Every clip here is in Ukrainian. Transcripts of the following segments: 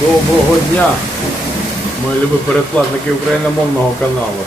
Доброго дня, мої любі передплатники україномовного каналу.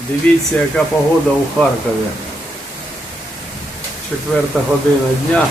Дивіться, яка погода у Харкові. Четверта година дня.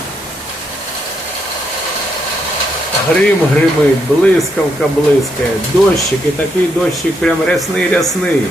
Грим гримить, блискавка блискає, дощик і такий дощик прям рясний-рясний.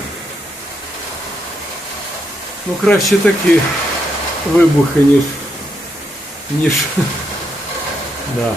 Ну краще такі вибухи, ніж. ніж. Да.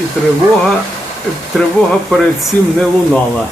І тривога, тривога перед цим не лунала.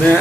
Не,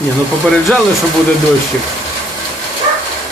ні, ну попереджали, що буде дощик.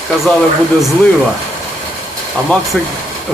Казали, буде злива. А Максик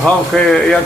гавкає як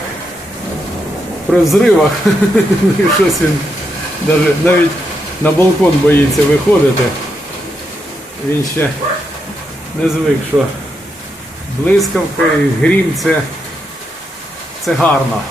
при взривах. Щось він навіть на балкон боїться виходити. Він ще не звик, що блискавка і грім це, це гарно.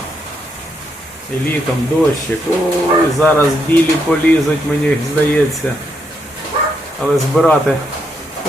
І літом дощик. Ой, зараз білі полізуть, мені здається. Але збирати.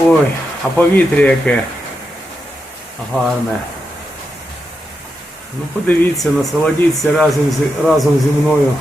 Ой, а повітря яке гарне. Ну подивіться, насолодіться разом, зі- разом зі мною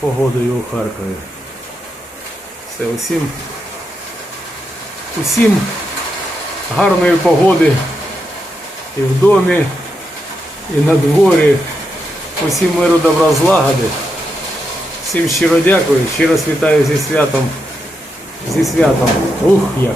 погодою у Харкові. Все, усім, усім гарної погоди і в домі, і на дворі. Усім миру добра злагоди. Всім щиро дякую, щиро вас вітаю зі святом. Зі святом. Ух як.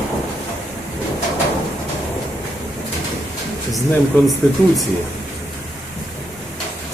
З Днем Конституції.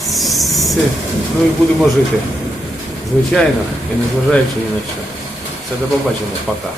Все. Ну і будемо жити. Звичайно, і незважаючи ні на. Все, до побачення, пока.